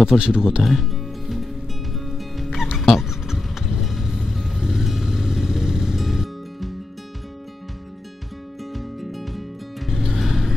सफ़र शुरू होता है। अब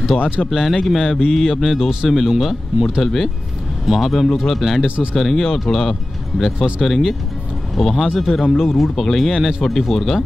तो आज का प्लान है कि मैं अभी अपने दोस्त से मिलूँगा, मुरथल पे। वहाँ पे हम लोग थोड़ा प्लान डिस्कस करेंगे और थोड़ा ब्रेकफास्ट करेंगे। और वहाँ से फिर हम लोग रूट पकड़ेंगे एन एच का।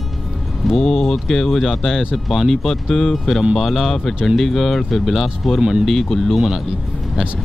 वो होते हुए जाता है ऐसे पानीपत, फिर अम्बाला फिर चंडीगढ़, फिर बिलासपुर, मंडी, कुल्लू, मनाली, ऐसे।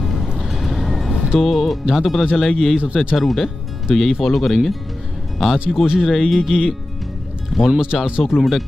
तो जहाँ तक तो पता चला है कि यही सबसे अच्छा रूट है तो यही फॉलो करेंगे। आज की कोशिश रहेगी कि ऑलमोस्ट 400 किलोमीटर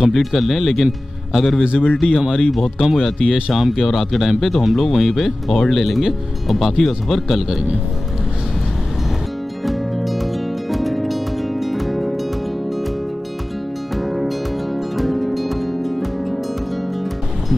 कंप्लीट कर लें, लेकिन अगर विजिबिलिटी हमारी बहुत कम हो जाती है शाम के और रात के टाइम पे तो हम लोग वहीं पे हॉल्ट ले लेंगे और बाकी का सफ़र कल करेंगे।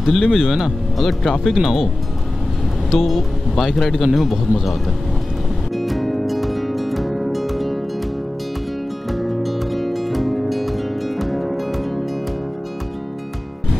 दिल्ली में जो है ना, अगर ट्रैफ़िक ना हो तो बाइक राइड करने में बहुत मज़ा आता है।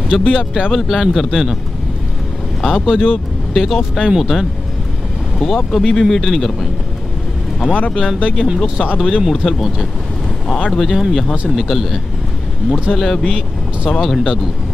जब भी आप ट्रैवल प्लान करते हैं ना, आपका जो टेक ऑफ़ टाइम होता है ना, वो आप कभी भी मीट नहीं कर पाएँगे। हमारा प्लान था कि हम लोग सात बजे मुरथल पहुँचे। आठ बजे हम यहाँ से निकल रहे हैं। मुरथल है अभी सवा घंटा दूर।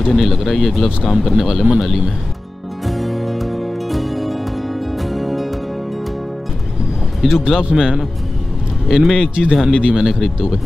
मुझे नहीं लग रहा ये ग्लव्स काम करने वाले मनाली में। ये जो ग्लव्स में है ना, इनमें एक चीज़ ध्यान नहीं दी मैंने ख़रीदते हुए,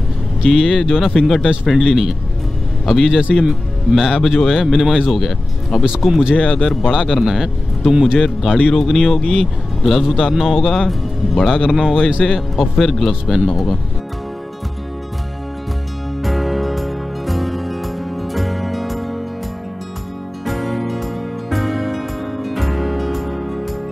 कि ये जो है ना फिंगर टच फ्रेंडली नहीं है। अब ये जैसे ये मैप जो है मिनिमाइज़ हो गया है। अब इसको मुझे अगर बड़ा करना है तो मुझे गाड़ी रोकनी होगी ग्लव्स उतारना होगा, बड़ा करना होगा इसे, और फिर ग्लव्स पहनना होगा।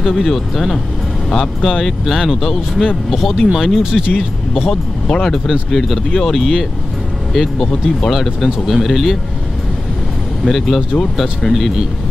कभी कभी जो होता है ना, आपका एक प्लान होता है, उसमें बहुत ही माइन्यूट सी चीज़ बहुत बड़ा डिफरेंस क्रिएट करती है और ये एक बहुत ही बड़ा डिफरेंस हो गया मेरे लिए। मेरे ग्लव्स जो टच फ्रेंडली नहीं है।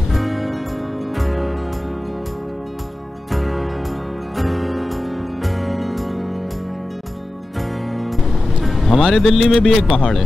हमारे दिल्ली में भी एक पहाड़ है,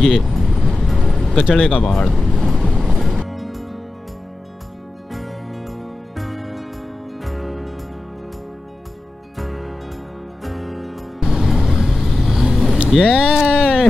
ये कचड़े का पहाड़। ये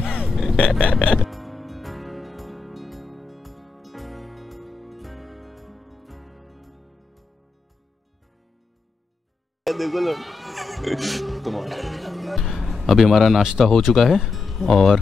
अभी हमारा नाश्ता हो चुका है और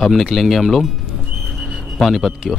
अब निकलेंगे हम लोग पानीपत की ओर।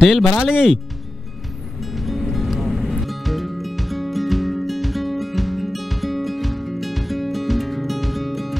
तेल भरा ली।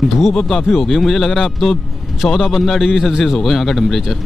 धूप अब काफ़ी हो गई मुझे लग रहा है अब तो चौदह पंद्रह डिग्री सेल्सियस होगा यहाँ का टेम्परेचर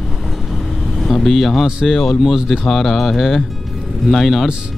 अभी यहाँ से ऑलमोस्ट दिखा रहा है नाइन आवर्स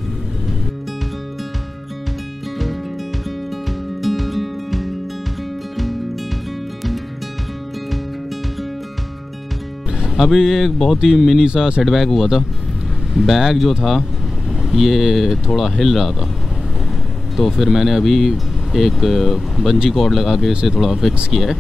अभी एक बहुत ही मिनी सा सेटबैक हुआ था। बैग जो था, ये थोड़ा हिल रहा था। तो फिर मैंने अभी एक बंजी कॉर्ड लगा के इसे थोड़ा फिक्स किया है।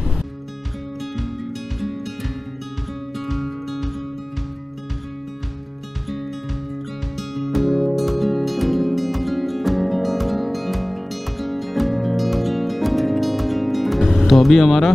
तो अभी हमारा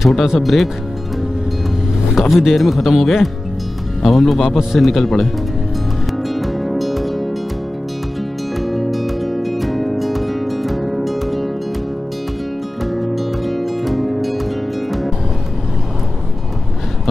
छोटा सा ब्रेक काफ़ी देर में ख़त्म हो गया अब हम लोग वापस से निकल पड़े।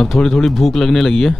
अब थोड़ी थोड़ी भूख लगने लगी है।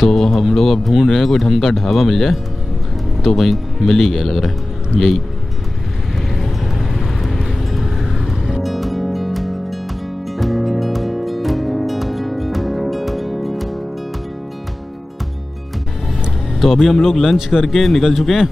तो हम लोग अब ढूंढ रहे हैं, कोई ढंग का ढाबा मिल जाए तो वहीं मिल ही गया लग रहा है, यही। तो अभी हम लोग लंच करके निकल चुके हैं,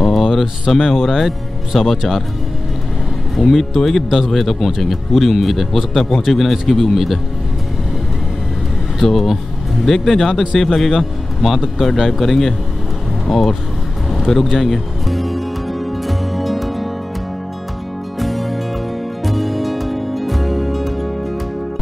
और समय हो रहा है सवा चार। उम्मीद तो है कि दस बजे तक पहुँचेंगे, पूरी उम्मीद है। हो सकता है पहुँचे बिना इसकी भी उम्मीद है। तो देखते हैं जहाँ तक सेफ़ लगेगा, वहाँ तक का ड्राइव करेंगे और फिर रुक जाएँगे।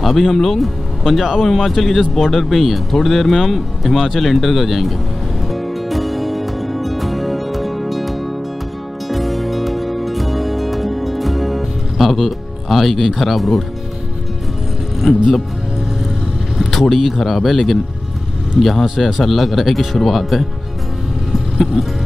अभी हम लोग पंजाब और हिमाचल के जस्ट बॉर्डर पे ही हैं। थोड़ी देर में हम हिमाचल एंटर कर जाएँगे। अब आ ही गई ख़राब रोड मतलब थोड़ी ही ख़राब है, लेकिन यहाँ से ऐसा लग रहा है कि शुरुआत है।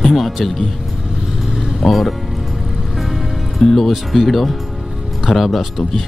हिमाचल की। और लो स्पीड और ख़राब रास्तों की।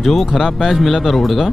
जो ख़राब पैच मिला था रोड का,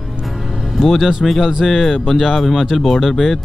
वो जस्ट मेरे ख्याल से पंजाब हिमाचल बॉर्डर पे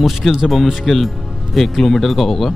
मुश्किल से बमुश्किल एक किलोमीटर का होगा।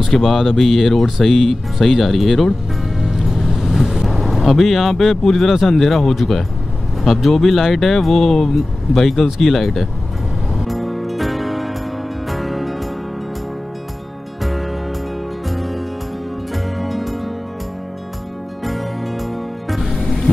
उसके बाद अभी ये रोड सही सही जा रही है ये रोड। अभी यहाँ पे पूरी तरह से अंधेरा हो चुका है। अब जो भी लाइट है, वो व्हीकल्स की लाइट है।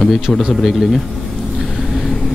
अभी एक छोटा सा ब्रेक लेंगे।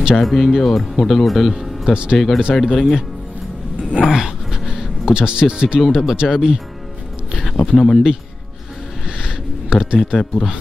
चाय पियेंगे और होटल वोटल का स्टे का डिसाइड करेंगे। कुछ अस्सी अस्सी किलोमीटर बचा है अभी। अपना मंडी करते हैं तय पूरा।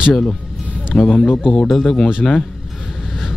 चलो, अब हम लोग को होटल तक पहुँचना है।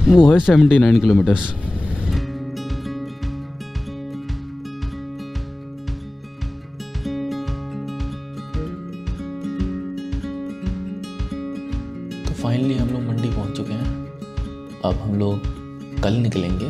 वो है सेवेंटी नाइन किलोमीटर्स। तो फाइनली हम लोग मंडी पहुँच चुके हैं। अब हम लोग कल निकलेंगे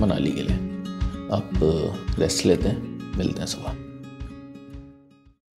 मनाली के लिए। आप रेस्ट लेते हैं, मिलते हैं सुबह।